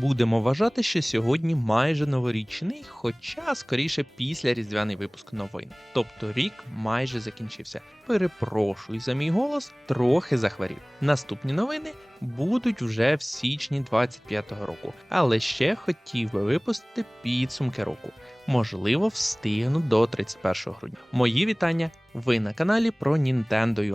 Будемо вважати, що сьогодні майже новорічний, хоча скоріше після різдвяний випуск новин. Тобто рік майже закінчився. Перепрошую за мій голос, трохи захворів. Наступні новини будуть вже в січні 25-го року, але ще хотів би випустити підсумки року. Можливо, встигну до 31 грудня. Мої вітання. Ви на каналі про Nintendo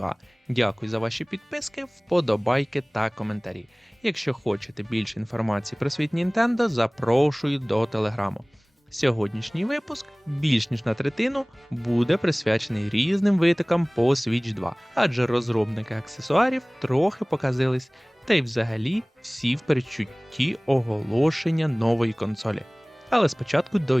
UA. Дякую за ваші підписки, вподобайки та коментарі. Якщо хочете більше інформації про світ Nintendo, запрошую до телеграму. Сьогоднішній випуск більш ніж на третину буде присвячений різним витокам по Switch 2, адже розробники аксесуарів трохи показились, та й взагалі всі в передчутті оголошення нової консолі. Але спочатку до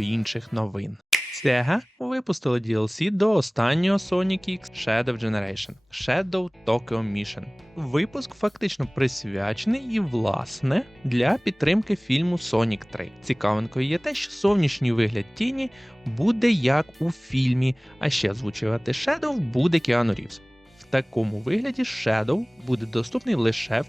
інших новин. Sega випустили DLC до останнього Sonic X Shadow Generation Shadow Tokyo Mission. Випуск фактично присвячений і, власне, для підтримки фільму Sonic 3. Цікавинкою є те, що зовнішній вигляд тіні буде як у фільмі, а ще озвучувати Shadow буде Keanu Reeves. В такому вигляді Shadow буде доступний лише в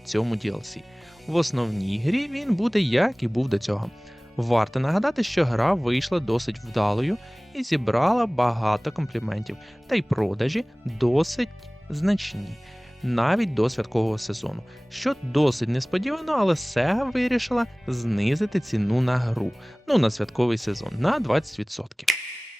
цьому DLC. В основній грі він буде як і був до цього. Варто нагадати, що гра вийшла досить вдалою і зібрала багато компліментів, та й продажі досить значні, навіть до святкового сезону, що досить несподівано, але Sega вирішила знизити ціну на гру, ну на святковий сезон на 20%.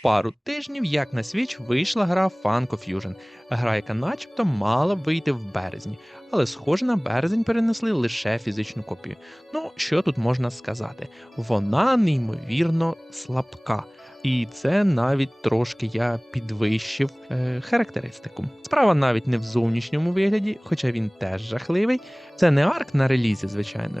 Пару тижнів, як на свіч вийшла гра Funko Fusion, гра, яка начебто мала вийти в березні, але схоже на березень перенесли лише фізичну копію. Ну, що тут можна сказати? Вона неймовірно слабка. І це навіть трошки я підвищив е, характеристику. Справа навіть не в зовнішньому вигляді, хоча він теж жахливий. Це не арк на релізі, звичайно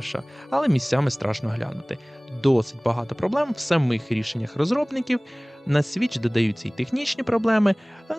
що, але місцями страшно глянути. Досить багато проблем в самих рішеннях розробників. На Switch додаються і технічні проблеми,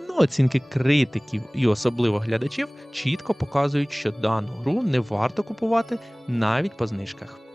ну оцінки критиків і особливо глядачів чітко показують, що дану гру не варто купувати навіть по знижках.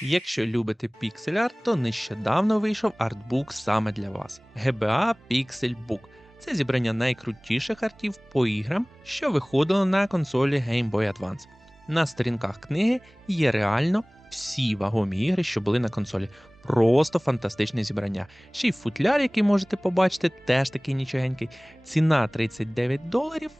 Якщо любите піксель-арт, то нещодавно вийшов артбук саме для вас GBA Pixel Book. Це зібрання найкрутіших артів по іграм, що виходило на консолі Game Boy Advance. На сторінках книги є реально всі вагомі ігри, що були на консолі. Просто фантастичне зібрання. Ще й футляр, який можете побачити, теж такий нічогенький. Ціна 39 доларів,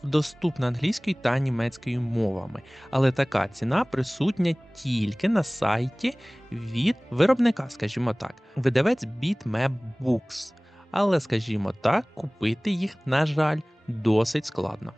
доступна англійською та німецькою мовами. Але така ціна присутня тільки на сайті від виробника, скажімо так. Видавець Bitmap Books. Але, скажімо так, купити їх, на жаль, досить складно.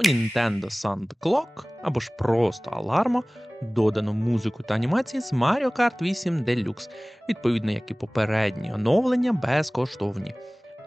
У Nintendo Sound Clock або ж просто Alarmo додано музику та анімації з Mario Kart 8 Deluxe, відповідно, як і попередні оновлення безкоштовні.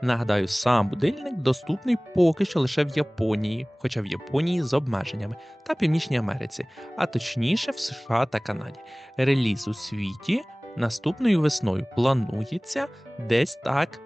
Нагадаю, сам будильник доступний поки що лише в Японії, хоча в Японії з обмеженнями, та Північній Америці, а точніше в США та Канаді. Реліз у світі наступною весною планується десь так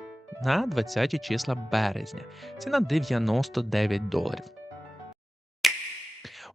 на 20 числа березня. Ціна 99 доларів.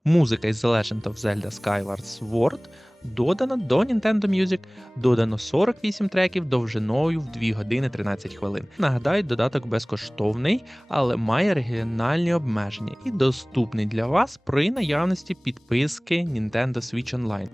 Музика із The Legend of Zelda Skyward Sword додана до Nintendo Music, додано 48 треків довжиною в 2 години 13 хвилин. Нагадаю, додаток безкоштовний, але має регіональні обмеження і доступний для вас при наявності підписки Nintendo Switch Online.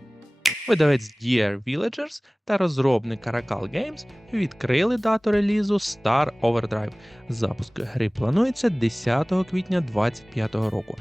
Видавець Dear Villagers та розробник Caracal Games відкрили дату релізу Star Overdrive. Запуск гри планується 10 квітня 2025 року.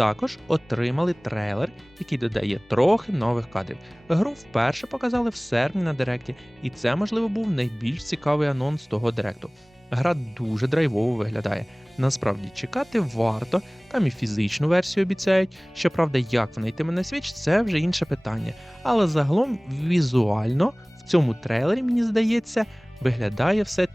Також отримали трейлер, який додає трохи нових кадрів. Гру вперше показали в серпні на директі, і це, можливо, був найбільш цікавий анонс того директу. Гра дуже драйвово виглядає. Насправді чекати варто, там і фізичну версію обіцяють. Щоправда, як вона йтиме на Switch, це вже інше питання. Але загалом візуально в цьому трейлері, мені здається, виглядає все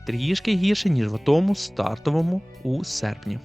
трішки гірше, ніж в тому стартовому у серпні.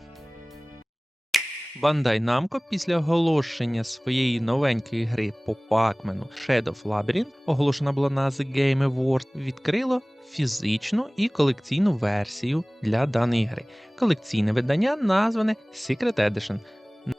Bandai Namco після оголошення своєї новенької гри по Пакмену Shadow of Labyrinth, оголошена була на The Game Award, відкрило фізичну і колекційну версію для даної гри. Колекційне видання назване Secret Edition.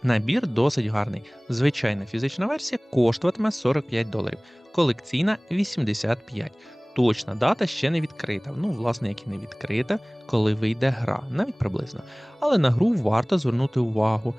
Набір досить гарний. Звичайна фізична версія коштуватиме 45 доларів, колекційна 85. Точна дата ще не відкрита. Ну, власне, як і не відкрита, коли вийде гра, навіть приблизно. Але на гру варто звернути увагу.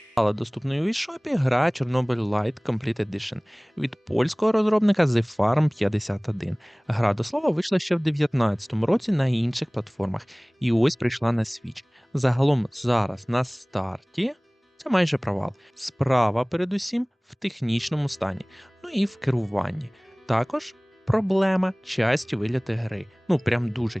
Стала доступною у eShop гра Chernobyl Light Complete Edition від польського розробника The Farm 51. Гра до слова вийшла ще в 2019 році на інших платформах, і ось прийшла на Switch. Загалом зараз на старті це майже провал. Справа, передусім, в технічному стані, ну і в керуванні. Також проблема часті виліти гри. Ну прям дуже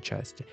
часті.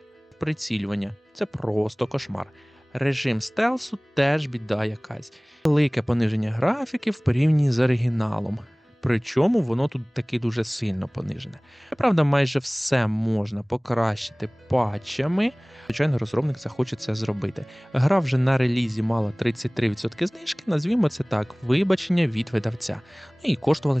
Прицілювання це просто кошмар. Режим стелсу теж біда якась. Велике пониження графіки в порівнянні з оригіналом. Причому воно тут таки дуже сильно понижене. Правда, майже все можна покращити патчами. Звичайно, розробник захоче це зробити. Гра вже на релізі мала 33% знижки, назвімо це так, вибачення від видавця. Ну і коштувала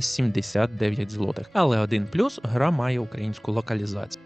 79 злотих. Але один плюс гра має українську локалізацію.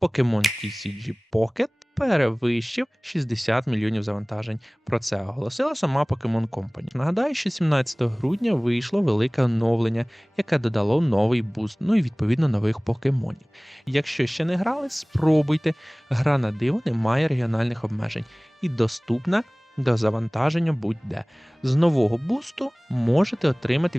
Pokemon TCG Pocket перевищив 60 мільйонів завантажень. Про це оголосила сама Pokemon Company. Нагадаю, що 17 грудня вийшло велике оновлення, яке додало новий буст, ну і відповідно нових покемонів. Якщо ще не грали, спробуйте. Гра на диво не має регіональних обмежень і доступна до завантаження будь-де. З нового бусту можете отримати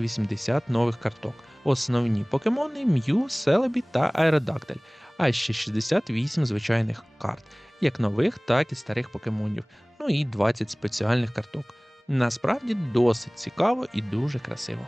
80 нових карток. Основні покемони М'ю, Селебі та Аеродактиль, а ще 68 звичайних карт як нових, так і старих покемонів, ну і 20 спеціальних карток. Насправді досить цікаво і дуже красиво.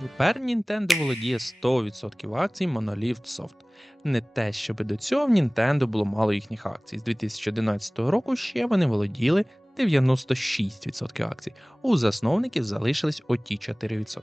Тепер Nintendo володіє 100% акцій Monolith Soft. Не те, щоб до цього в Nintendo було мало їхніх акцій. З 2011 року ще вони володіли 96% акцій. У засновників залишились оті 4%.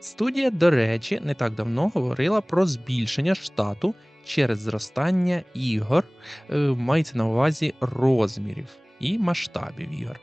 Студія, до речі, не так давно говорила про збільшення штату через зростання ігор, е, мається на увазі розмірів і масштабів ігор.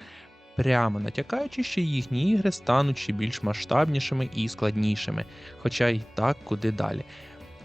Прямо натякаючи, що їхні ігри стануть ще більш масштабнішими і складнішими, хоча й так куди далі.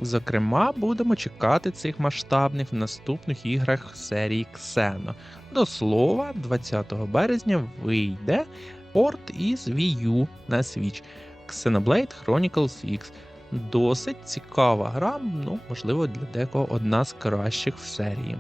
Зокрема, будемо чекати цих масштабних в наступних іграх серії Xeno. До слова, 20 березня вийде порт із Wii U на Switch Xenoblade Chronicles X. Досить цікава гра, ну, можливо, для декого одна з кращих в серії.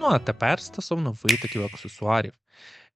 Ну а тепер стосовно витоків аксесуарів.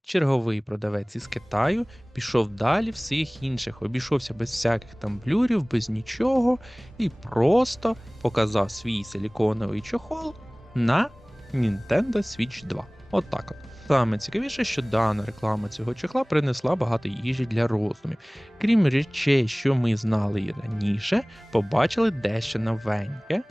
Черговий продавець із Китаю пішов далі всіх інших, обійшовся без всяких там блюрів, без нічого, і просто показав свій силіконовий чохол на Nintendo Switch 2. От так от. Саме цікавіше, що дана реклама цього чохла принесла багато їжі для роздумів. Крім речей, що ми знали і раніше, побачили дещо новеньке.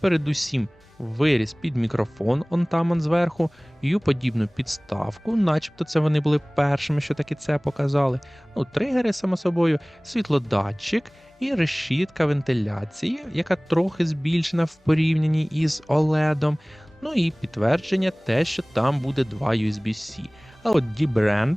Передусім, виріс під мікрофон он зверху, ю подібну підставку, начебто це вони були першими, що таки це показали. Ну, тригери, само собою, світлодатчик і решітка вентиляції, яка трохи збільшена в порівнянні із OLED. Ну і підтвердження те, що там буде два USB-C. А от D-Brand,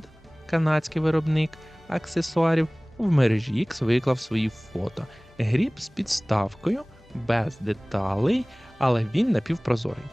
канадський виробник аксесуарів, в мережі X виклав свої фото. Гріб з підставкою, без деталей, але він напівпрозорий.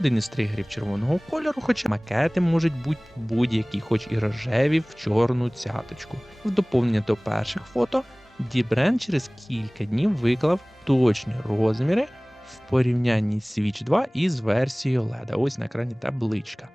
Один із тригерів червоного кольору, хоча макети можуть бути будь-які, хоч і рожеві в чорну цяточку. В доповнення до перших фото D-Brand через кілька днів виклав точні розміри в порівнянні Switch 2 із версією LED. Ось на екрані табличка.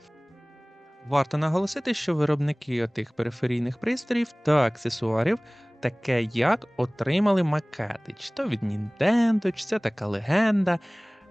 Варто наголосити, що виробники тих периферійних пристроїв та аксесуарів, таке як отримали макети, чи то від Nintendo, чи це така легенда,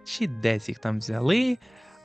чи десь їх там взяли.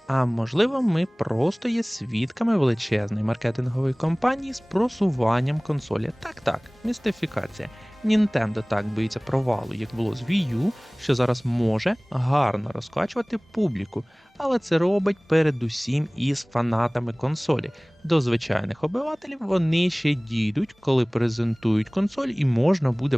А можливо, ми просто є свідками величезної маркетингової кампанії з просуванням консолі. Так, так, містифікація. Nintendo так боїться провалу, як було з Wii U, що зараз може гарно розкачувати публіку, але це робить передусім із фанатами консолі. До звичайних обивателів вони ще дійдуть, коли презентують консоль, і можна буде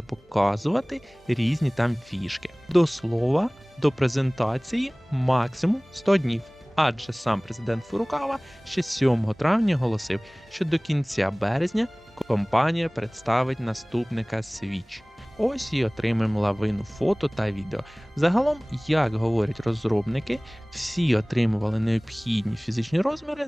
показувати різні там фішки. До слова, до презентації максимум 100 днів. Адже сам президент Фурукава ще 7 травня оголосив, що до кінця березня компанія представить наступника Switch. Ось і отримаємо лавину фото та відео. Загалом, як говорять розробники, всі отримували необхідні фізичні розміри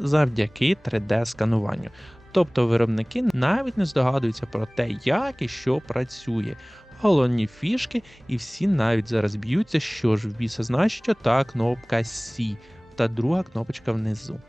завдяки 3D-скануванню. Тобто виробники навіть не здогадуються про те, як і що працює. Головні фішки, і всі навіть зараз б'ються, що ж в біса значить та кнопка C та друга кнопочка внизу.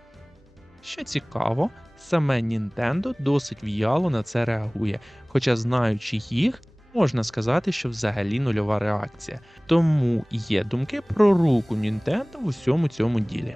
Що цікаво, саме Nintendo досить в'яло на це реагує, хоча знаючи їх, можна сказати, що взагалі нульова реакція. Тому є думки про руку Nintendo в усьому цьому ділі.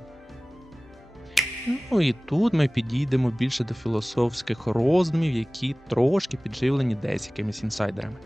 Ну і тут ми підійдемо більше до філософських роздумів, які трошки підживлені десь якимись інсайдерами.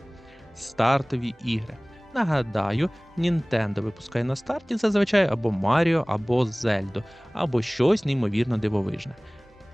Стартові ігри. Нагадаю, Nintendo випускає на старті зазвичай або Маріо, або Зельду, або щось неймовірно дивовижне.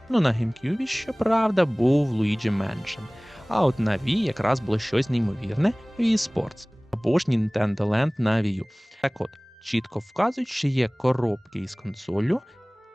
Ну, на GameCube, щоправда, був Luigi Mansion. А от на Wii якраз було щось неймовірне Wii Sports або ж Nintendo Land на Wii U. Так от, чітко вказують, що є коробки із консолью,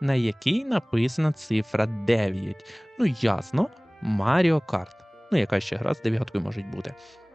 на якій написана цифра 9. Ну, ясно, Mario Kart. Ну, яка ще гра з дев'яткою може бути.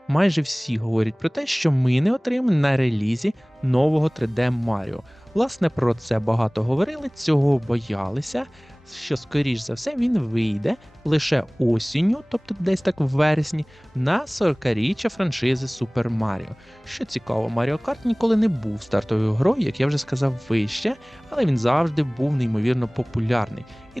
Майже всі говорять про те, що ми не отримаємо на релізі нового 3D Mario. Власне, про це багато говорили, цього боялися, що, скоріш за все, він вийде лише осінню, тобто десь так в вересні, на 40-річчя франшизи Super Mario. Що цікаво, Mario Kart ніколи не був стартовою грою, як я вже сказав вище, але він завжди був неймовірно популярний. І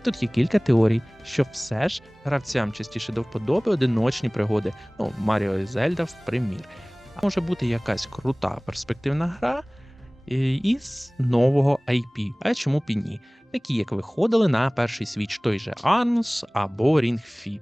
тут є кілька теорій, що все ж гравцям частіше до вподоби одиночні пригоди, ну, Маріо і Зельда в примір. А може бути якась крута перспективна гра із нового IP. А чому б і ні? Такі, як виходили на перший свіч той же ARMS або Ring Fit.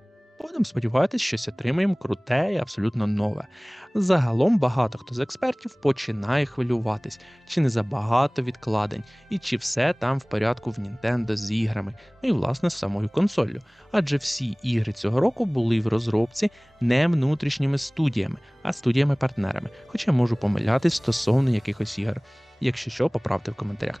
Будемо сподіватися, щось отримаємо круте і абсолютно нове. Загалом багато хто з експертів починає хвилюватись, чи не забагато відкладень, і чи все там в порядку в Nintendo з іграми, ну і власне з самою консоллю. Адже всі ігри цього року були в розробці не внутрішніми студіями, а студіями-партнерами, хоча можу помилятись стосовно якихось ігор. Якщо що, поправте в коментарях.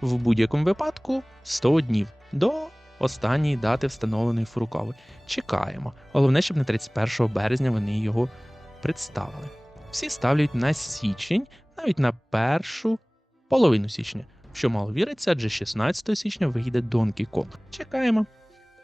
В будь-якому випадку 100 днів до останньої дати встановленої Фурукави. Чекаємо. Головне, щоб на 31 березня вони його представили. Всі ставлять на січень, навіть на першу половину січня, що мало віриться, адже 16 січня вийде Donkey Kong. Чекаємо.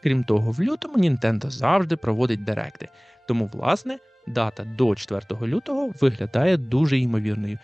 Крім того, в лютому Nintendo завжди проводить директи, тому, власне, дата до 4 лютого виглядає дуже ймовірною,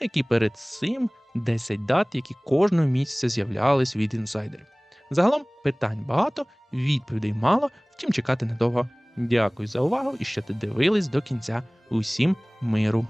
як і перед цим 10 дат, які кожного місяця з'являлись від інсайдерів. Загалом питань багато, відповідей мало, втім чекати недовго. Дякую за увагу і що ти дивились до кінця. Усім миру!